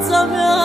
viața mea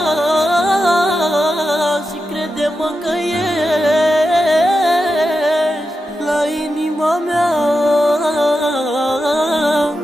Și crede-mă că ești la inima mea.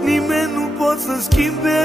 Nimeni nu poate să schimbe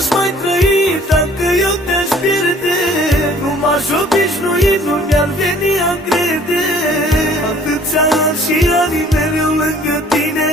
aș mai trăi dacă eu te-aș pierde. Nu m-aș obișnui, nu mi-ar veni a crede. Atâția ani și ani mereu lângă tine.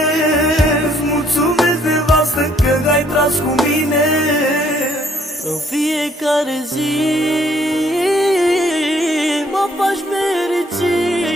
Îți mulțumesc nevastă că ai tras cu mine. În fiecare zi mă faci fericit.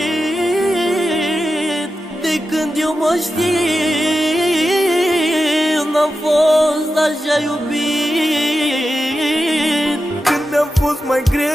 De când eu mă știu N-am fost așa iubit. Când am fost mai greu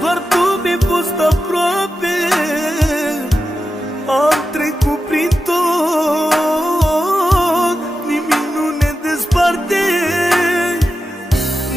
Doar tu mi-ai fost aproape. Am trecut prin tot Nimic nu ne desparte.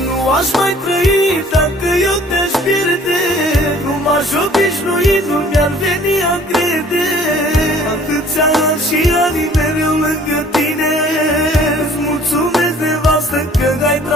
Nu aș mai trăi dacă eu te-aș pierde. Nu m-aș obișnui, nu mi-ar veni a crede. Atâția ani și ani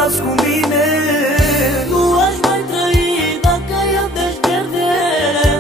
ai tras cu mine. Nu aș mai trăi dacă eu te-aș pierde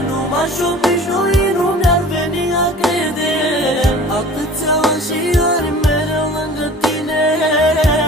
Nu m-aș obișnui, nu mi-ar veni a crede. Atâția ani și ani mereu lângă tine.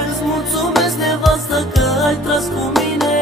Îți mulțumesc nevastă că ai tras cu mine.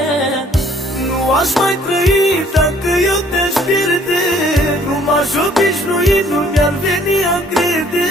Nu aș mai trăi dacă eu te-aș pierde Nu m-aș obișnui, nu mi-ar veni a crede.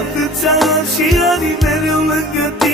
Atâția ani și ani mereu lângă tine